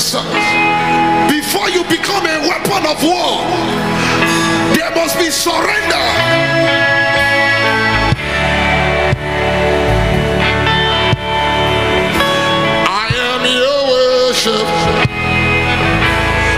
yourself before you become a weapon of war. There must be surrender. I am your worship.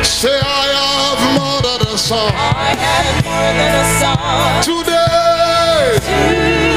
Say, I have murdered a song. I have more than a song. Today. Today.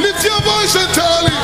Lift your voice and tell him.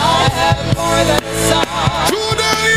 Today,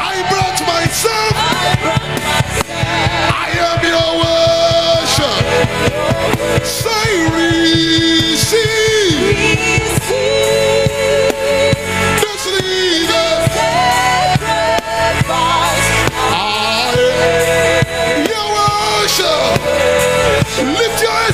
I brought myself. I am your worship. Say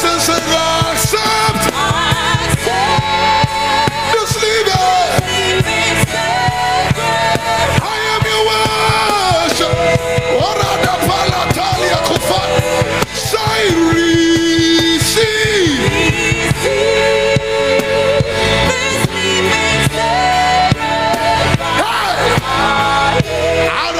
sensação.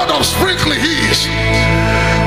God of sprinkling his.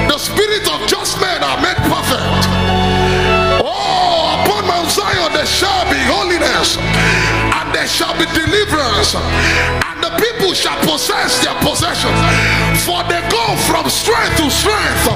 The spirit of just men are made perfect. Oh, upon Mount Zion there shall be holiness, and there shall be deliverance, and the people shall possess their possessions. For they go from strength to strength.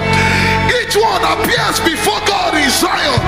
Each one appears before God in Zion.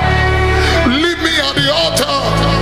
Leave me at the altar.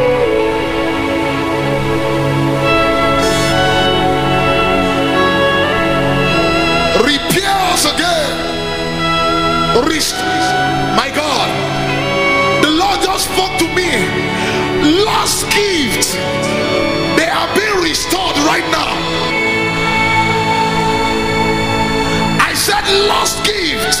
Lost gifts,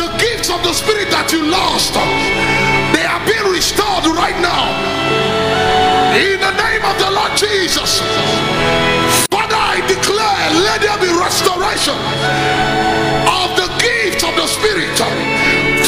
the gifts of the Spirit that you lost, they are being restored right now. In the name of the Lord Jesus. Father, I declare, let there be restoration of the gift of the Spirit.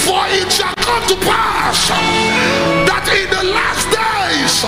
For it shall come to pass that in the last days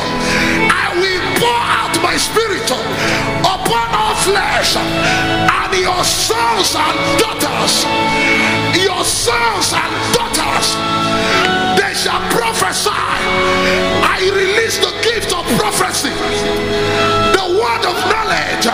I will pour out my Spirit upon all flesh, and your sons and daughters, your sons and daughters, they shall prophesy. I release the gift of prophecy. The word of knowledge,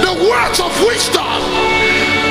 the words of wisdom,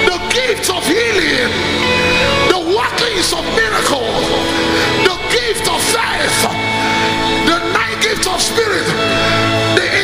the gifts of healing, the workings of miracles, the gift of faith, the nine gifts of spirit, the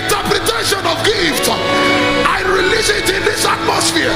of gift. I release it in this atmosphere.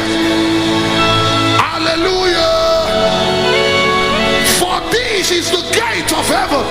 Hallelujah. For this is the gate of heaven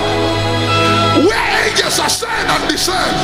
where angels ascend and descend.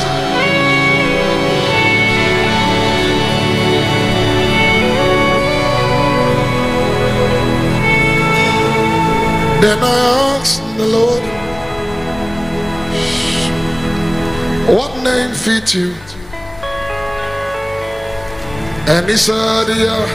Then I asked the Lord, What name fits you? And he said, Yeah.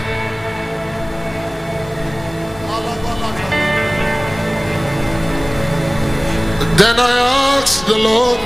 Then I asked the Lord,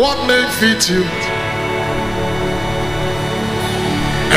What name fits you?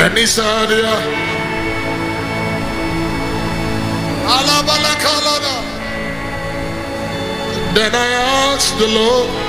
And he said, Yeah. Then I asked the Lord,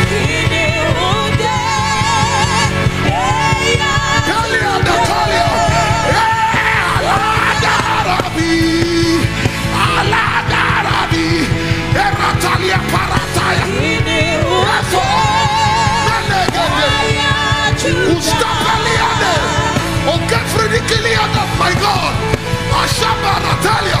Ashaba Natalia.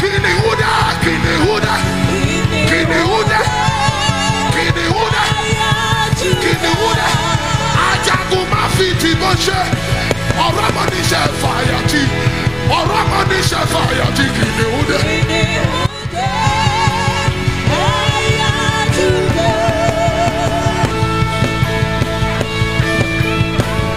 Kini Huda. Kini Huda. Kini Huda. Kini Huda. Kini Huda. Ajagun máa fi ti bọ́ ṣe. Ọ̀rọ̀ mọ̀ níṣẹ́ fàyàtì. Ọ̀rọ̀ mọ̀ níṣẹ́. Kini Huda.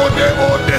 Ode, ode,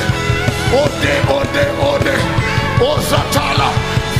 ode. Ode, ode. Ozatala.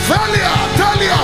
Thalia, Thalia.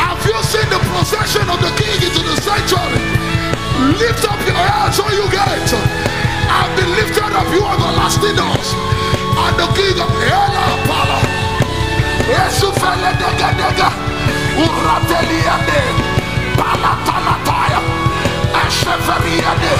Have you seen the procession of the king into the sanctuary? Lift up your hands, all you get. I've been lifted up, you everlasting doors. And the king of Ela Pala. Yesu fele dega dega. Urateliade. Palatalataya. Asheferiade.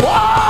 Wade.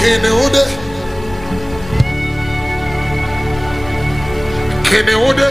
Kineude. Kineude.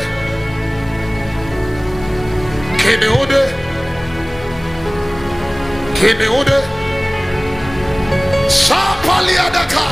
Kineude. Kineude. Sapaliadaka.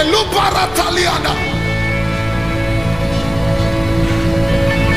Eluparataliana.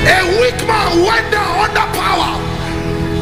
A weak man went down under power,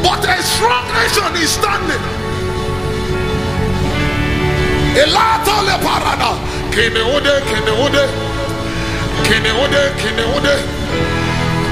but a strong nation is standing. Elata le parada. Kineude, kineude. Kineude, kineude.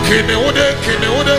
Kineude, kineude.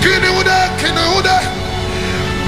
Kineude, kineude.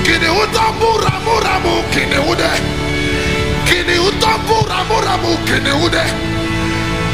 Kineuda mura mura mu kineude. Kineuda mura mura mu kineude.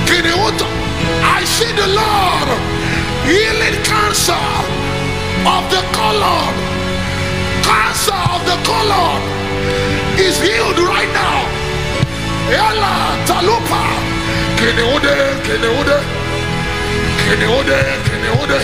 Kineuda. I see the Lord healing cancer of the colon. Cancer of the colon is healed right now. Yala talupa. Keneude, keneude. Keneude, keneude.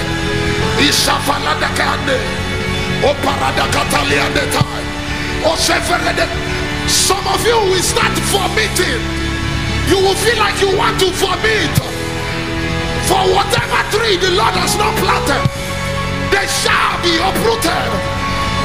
Isafalada kande. Oparada kataliande tai. Oseferede. Some of you will start vomiting. You will feel like you want to vomit. For whatever tree the Lord has not planted, they shall be uprooted.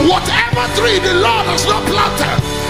Whatever tree the Lord has not planted,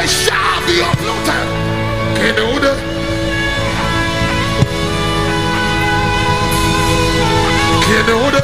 they shall be uprooted. Keneude. Keneude.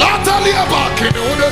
Lataliaba Keneude.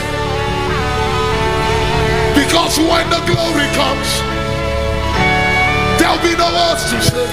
Because when the glory comes, there'll be no words to say.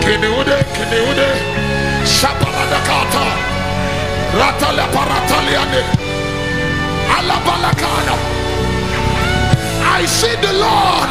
Keneude, Keneude, Shaparadakata, Ratala Parataliane, Alabalakana. I see the Lord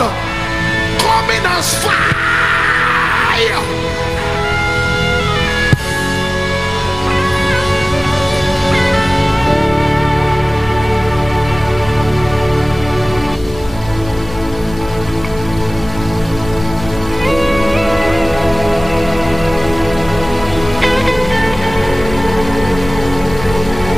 coming as fire.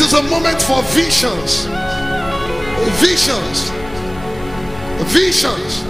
This is a moment for visions. Visions. Visions.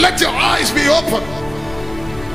Let your eyes be open.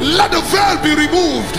Let the veil be removed.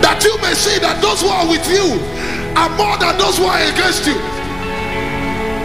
That you may see that those who are with you are more than those who are against you.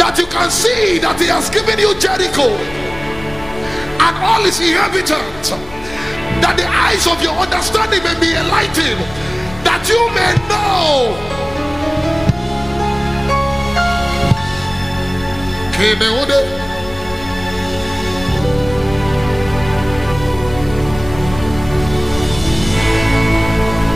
That you can see that He has given you Jericho and all its inhabitants that the eyes of your understanding may be enlightened, that you may know.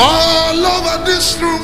All over this room,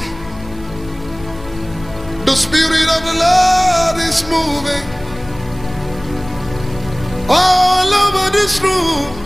the Spirit of the Lord is moving all over this room.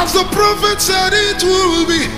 As the prophet said, it will be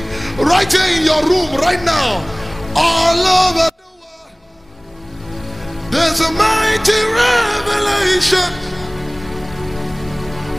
right here in your room, right now, all over the world. There's a mighty revelation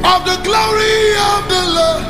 of the glory of the Lord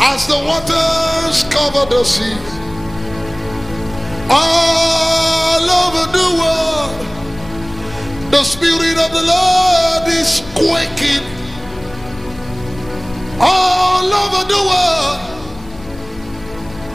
as the waters cover the sea. All over the world. The Spirit of the Lord is quaking all over the world.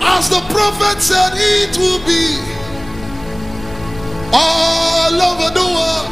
As the prophet said, it will be all over the world.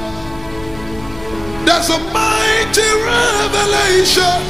There's a mighty revelation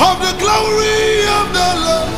of the glory of the Lord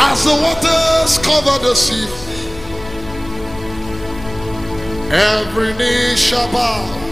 as the waters cover the sea. Every knee shall bow.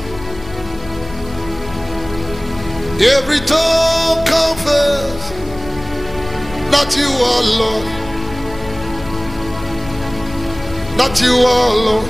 Every tongue confess that you are Lord. That you are Lord.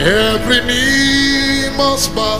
Every knee must bow.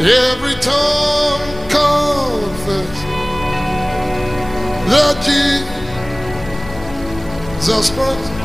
Every tongue confess that Jesus Christ.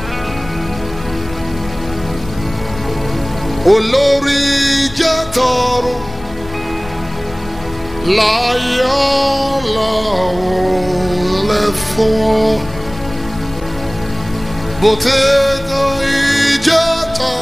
Olórí jẹ́ tọrọ láyọ̀ lọ́wọ́ lẹ fún ọ bó ìjẹ́ ta.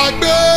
Àgbẹ̀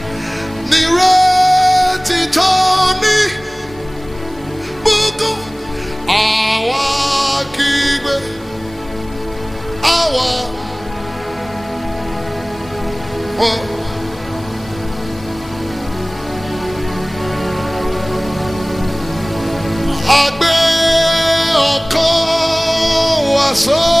passou.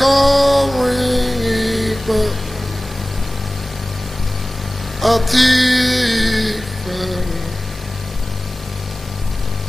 going a thief.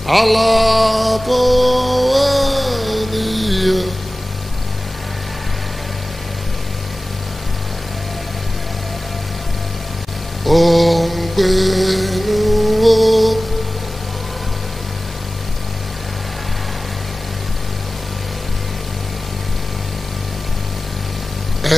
Allah.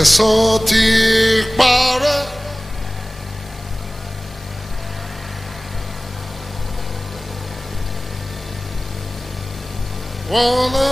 ẹ̀san ti parẹ́. wọ́n lé.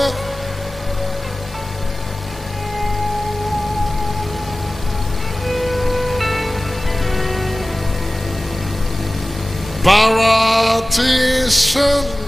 Ti sẹ́nu.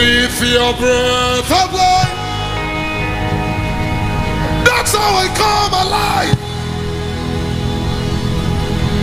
With your breath of life. That's how I come alive.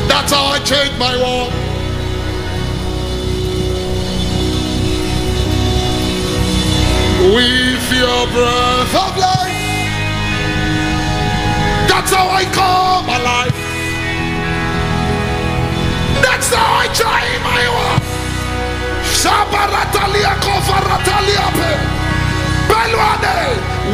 That's how I change my world. With your breath of life. That's how I come alive. That's how I change my world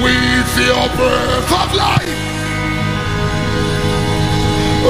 with your breath of life.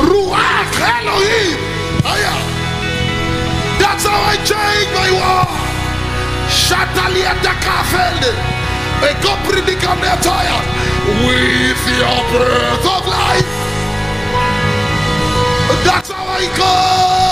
Ruach Elohim. That's how I change my world. Shatalia dakafelde. Eko predicametaya. With your breath of life. That's how I go.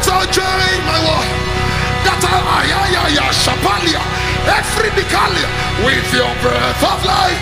That's how change my world. That's how ah, I, I, Shapalia, Efridicalia, with your breath of life.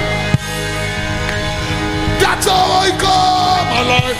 That's how I come alive.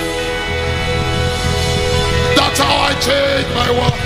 That's how I change my world.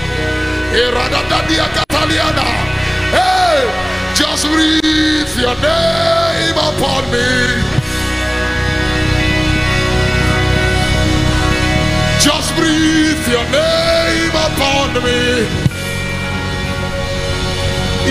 Hey, just breathe your name upon me. Just breathe your name upon me.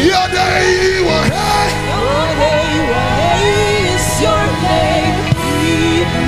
Your name, oh. Your name, oh, what is your name?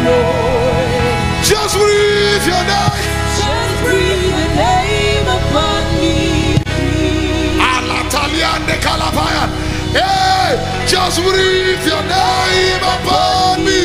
Lord. Just breathe your name. Just breathe the name upon me. Breathe. Alataliande Kalapayan. Hey, just breathe your name upon me.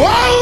Wow.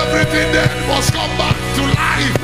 Everything then must come back to life.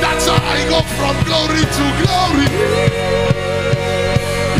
That's how I go from glory to glory.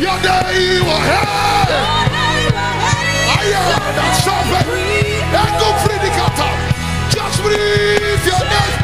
Your day will have. I am that serpent. Ego predicata. Just breathe your name.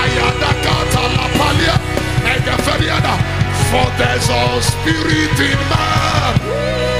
Ayadakata la palia. Egeferiada. For there's a spirit in man.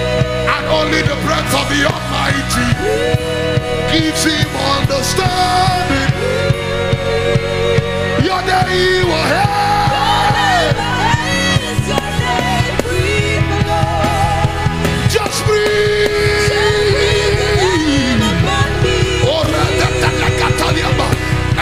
Only the breath of the Almighty gives him understanding. Your day will have. Just breathe. Oh, Ora la.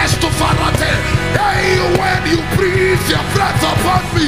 Estofarate. Hey, when you breathe your breath upon me,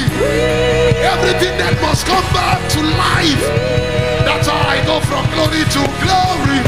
everything that must come back to life. I go from glory to glory.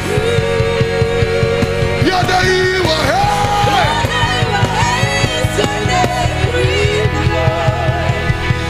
Your day will have.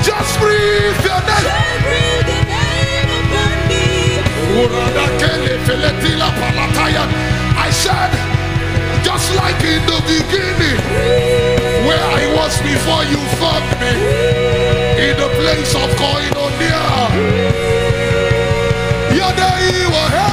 Just breathe your name. I said, just like in the beginning, where I was before you found me, in the place of koinonia. Day will have.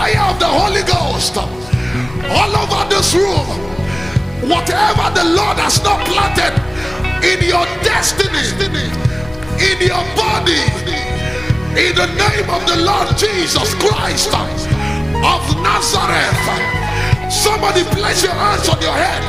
Fire of the Holy Ghost all over this room. Whatever the Lord has not planted in your destiny, in your body, in the name of the Lord Jesus Christ of Nazareth. Somebody place your hands on your head.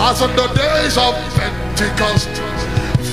As in the days of Pentecost,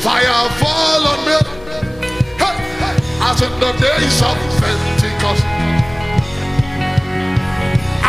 fire fall on me. Hey. As in the days of Pentecost.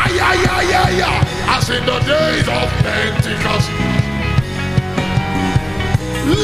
Ay, ay, ay, ay, ay. As in the days of Pentecost.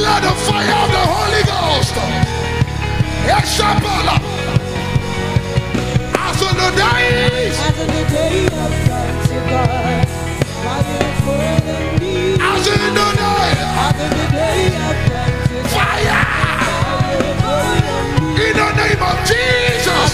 Let the fire of the Holy Ghost. Exapala. As in the days. As in the day of Pentecost, fire fall on me. As in the day. As in the day of Pentecost, Fire. In the name of Jesus.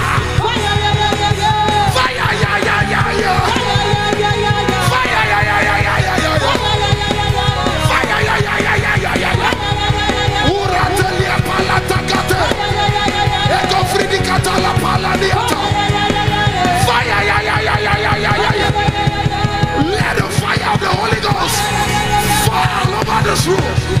Over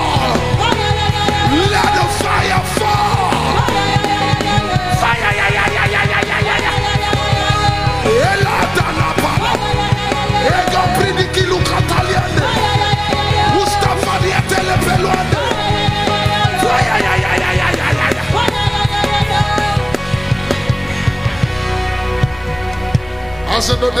As in the day.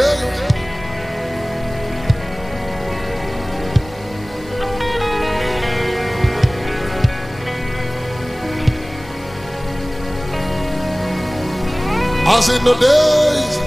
As in the days.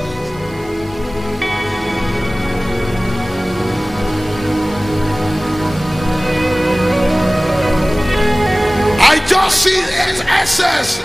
I just see SS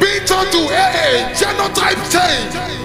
being turned to a genotype change.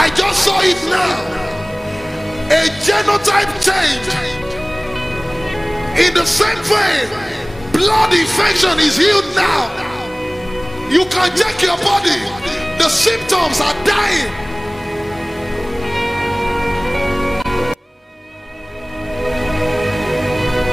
I just saw it now. A genotype change. In the same vein, blood infection is healed now. You can check your body. The symptoms are dying.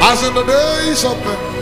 As in the days of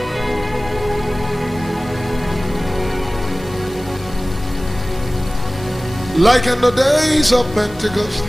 like in the days of Pentecost.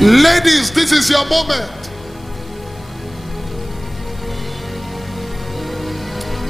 Ladies, this is your moment.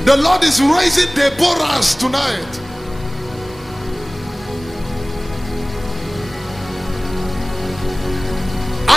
The Lord is raising Deborahs tonight.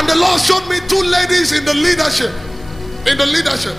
And the Lord showed me two ladies in the leadership. In the leadership.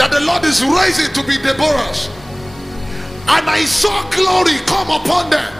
That the Lord is raising to be Deborahs. And I saw glory come upon them.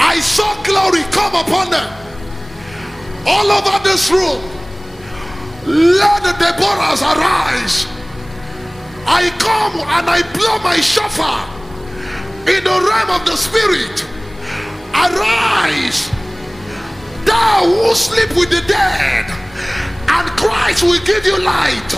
I saw glory come upon them. All over this room. Let the Deborahs arise. I come and I blow my shofar in the realm of the spirit. Arise, thou who sleep with the dead, and Christ will give you light.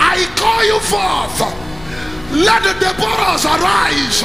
I call you forth. Let the Deborahs arise.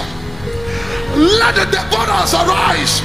Let the Deborahs arise.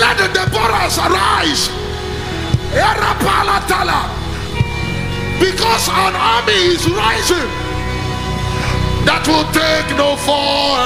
Let the Deborahs arise. Because an army is rising that will take no for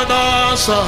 an answer.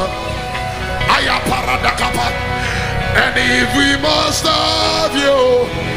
Ayaparadakapa. And if we must have you,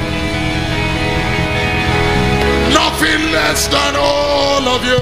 Nothing less than all of you.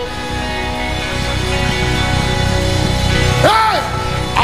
Hey!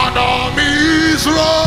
An army is rising.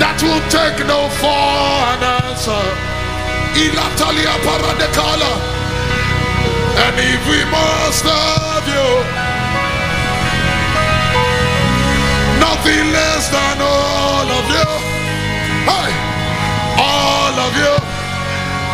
That will take no for an answer. Ilatalia paradekala. And if we must have you, nothing less than all of you. Hey, all of you.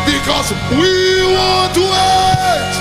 Because we won't wait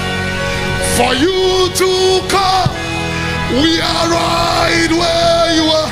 for you to come. We are right where you are.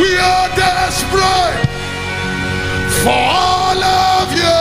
We are desperate for all of you.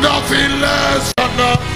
Nothing less than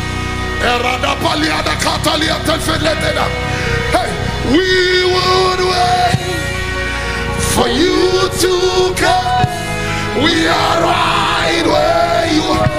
Hey, we would wait for you to come. We are right where you are.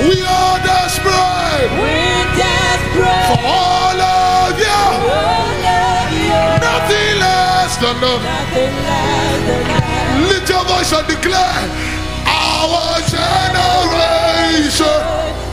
We are desperate We're desperate for all of you. all of you. Nothing less than love. Nothing less than that. Lift your voice and declare, Our generation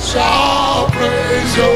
shall praise you.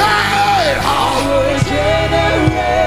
Hey, Our generation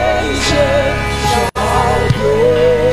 shall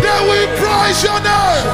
praise praise your name.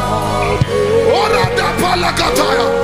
Ora da palakataya.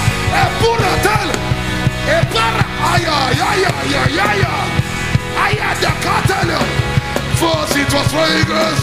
tele. E para. Aya, ya, ya, ya, ya, ya. Aya de katele. First it was fragrance,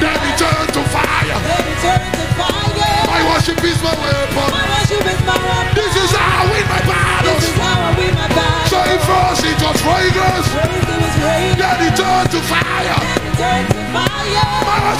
then it turned to fire. Then it turns to fire. My worship is my weapon. My worship is my weapon. This is how I win my This battles. is how I win my battle. So first it was fragrance, Praise it was rain. then it turned to fire. Fire.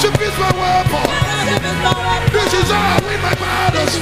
Is my weapon. This is how I win my battles.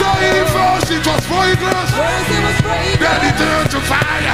So if first it was fragrance, then it turned to fire.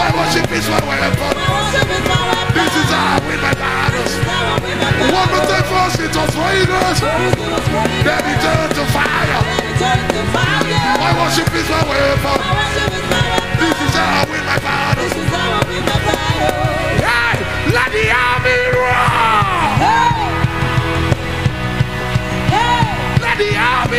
My worship is my weapon. This is how I win my battles. One more time, first it was fragrance, then it turned to fire. My worship is my weapon. This is how I win my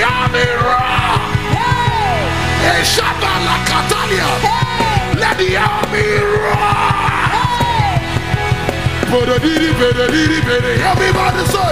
Let the army roar. Hey! Hey, Shabala Catalia. Hey! Let the army roar. Hey! Ba-da-dee-dee, ba-da-dee-dee, ba-da- Everybody say.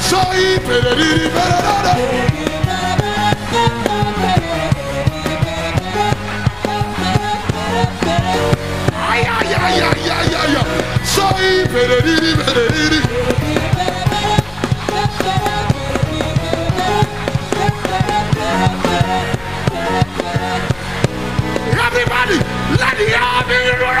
Everybody, let the army roar.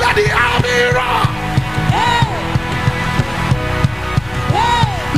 Let the army roar.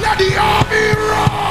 Let the army roar.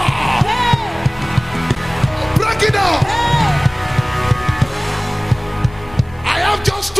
Break it down.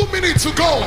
Two minutes to go.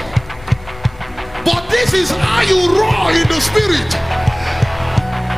But this is how you roar in the spirit.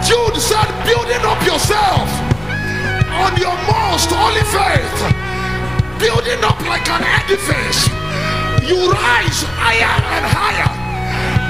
Jude said, building up yourself on your most holy faith, building up like an edifice. You rise higher and higher.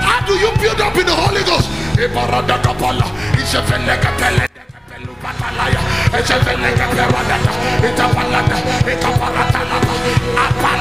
How do you build up in the Holy Ghost?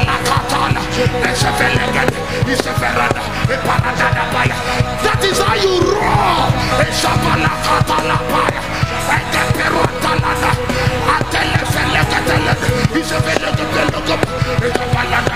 Ibaradakapala, Ishefelekapele, Pelupatalaya, Ishefelekaperadata, Itapalada,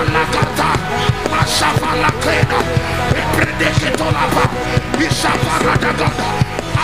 Atalakata. Ashafalakena. Epredeketolapa. Ishafaradagada.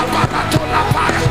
Aparatolapaya.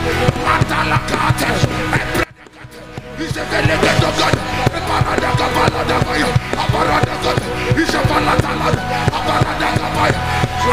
Atalakate. Epredekate. Isefelegetogada. Eparadagabaladabaya. Aparadagada. Ishafalatalada. Aparadagabaya.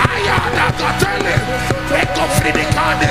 Ayadagatele. Ekofridikade.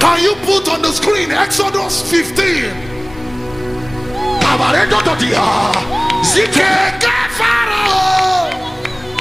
Can you put on the screen Exodus 15? Kabaredo dia. Zikeke Pharaoh.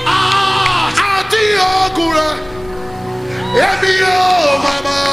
Ah, Ati ogure. O mama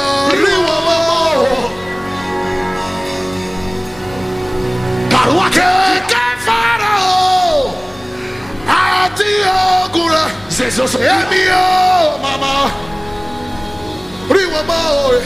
mama.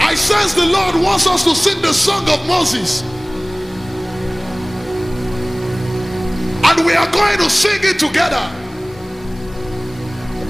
I sense the Lord wants us to sing the song of Moses. And we are going to sing it together.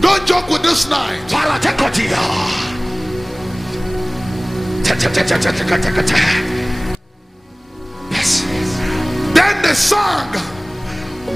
Don't joke with this night. Yes. Then they sang,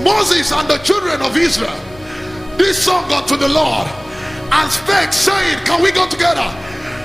Moses and the children of Israel, this song unto the Lord, and spake, saying, Can we go together?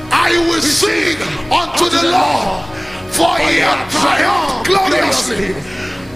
I will sing unto the Lord, for he hath triumphed gloriously.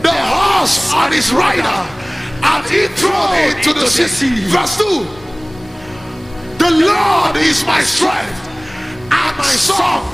The horse and his rider, and he thrown into the sea. Verse 2 The Lord is my strength and my song,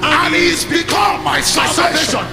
and he is become my salvation.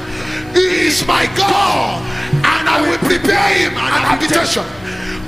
He is my God, and I will prepare him an habitation.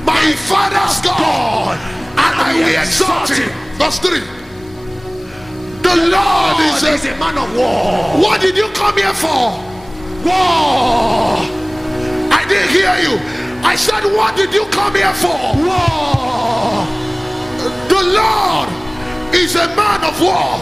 My father's God, and I will exalt him. Verse 3 The Lord is God is a a man of war. what did you come here for? War. I didn't hear you. I said, What did you come here for? War. The Lord is a man of war.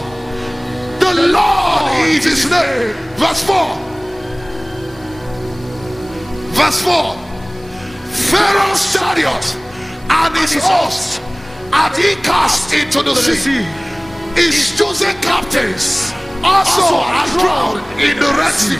The Lord is his name. Verse 4. Verse 4. Pharaoh's chariot and his host and he cast into the sea. His chosen captains also are drowned in the Red Sea.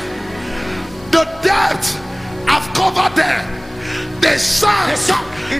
The depth have covered them. They sank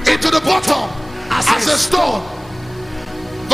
into the bottom as a stone.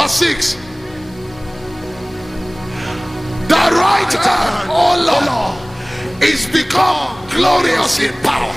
Verse 6. The right hand, O oh Lord, is become glorious in power.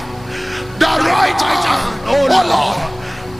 The right hand, O oh Lord,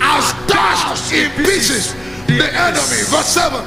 has dashed in pieces the enemy. Verse 7.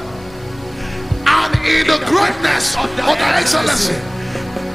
And in the greatness of thy excellency,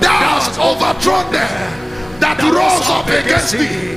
thou hast overthrown them that rose up against thee.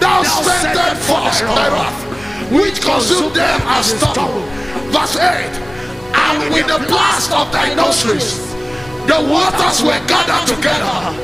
Thou strengthened forth thy wrath, which consumed them as stubble. Verse 8. And with the blast of thy nostrils, the waters were gathered together.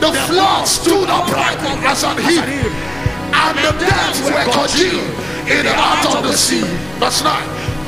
The flood stood upright as an heap, and the depths were congealed in the heart of the sea. Verse 9.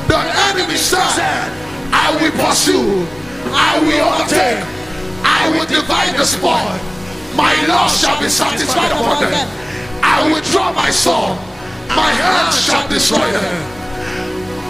The enemy said, I will pursue, I will overtake, I will divide the spoil. My love shall be satisfied upon them. I will draw my sword, my hand shall destroy them.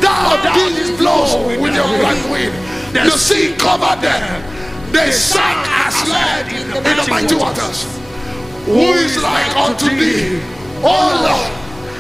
Thou didst blow with your right wind. The sea covered them. They sank as lead in the mighty waters. Who is like unto thee, O Lord,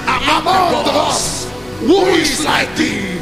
among gods? Who is like thee,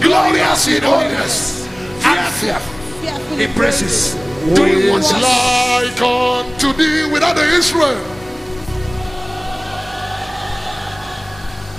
glorious in holiness and fearful? He praises. Who Doing is like unto thee without the Israel?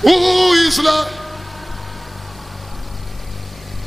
Who is like?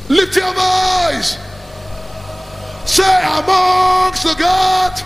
Lift your voice. Say amongst the gods.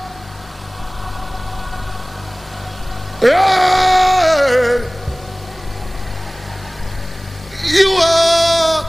Yeah. You are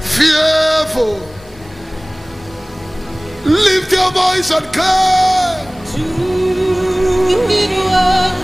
fearful. Lift your voice and cry.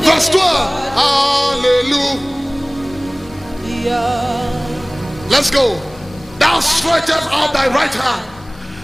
Verse 12. Hallelujah. Let's go. Thou stretchest out thy right hand.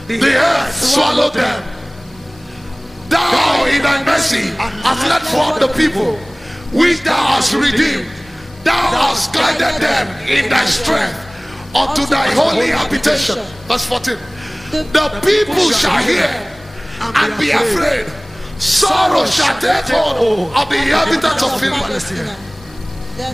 The earth swallowed them. Thou in thy mercy hast led forth the people, which thou hast redeemed. Thou hast guided them in thy strength unto thy holy habitation. Verse 14. The people shall hear and be afraid. Sorrow shall take hold of the inhabitants of Philistine.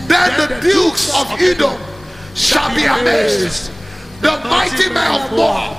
Then the dukes of Edom shall be amazed. The mighty men of Moab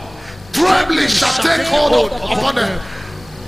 trembling shall take hold upon them.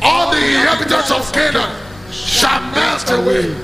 All the inhabitants of Canaan shall melt away.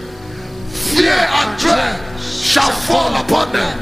Fear and dread shall fall upon them.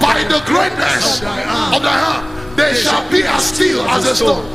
By the greatness of thy hand, they shall be as still as a stone.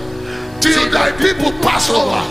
till thy people pass over.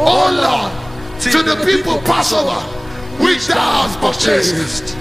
Oh Lord, till the people pass over, which thou hast purchased.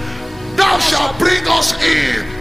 Thou shalt bring us in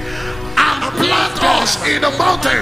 and plant us in the mountain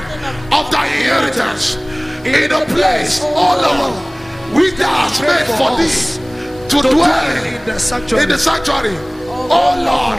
of thy inheritance, in a place, oh Lord, which thou hast made for thee to dwell in the in sanctuary. the sanctuary. Oh Lord,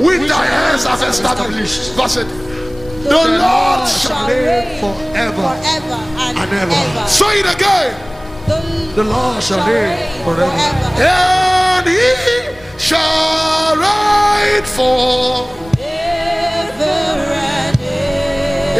with thy hands has established. Verse 8. The Lord shall shall reign reign forever forever and, and ever. ever. say it again. The, The Lord shall reign forever. And he shall reign for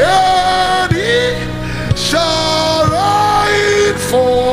and he shall reign for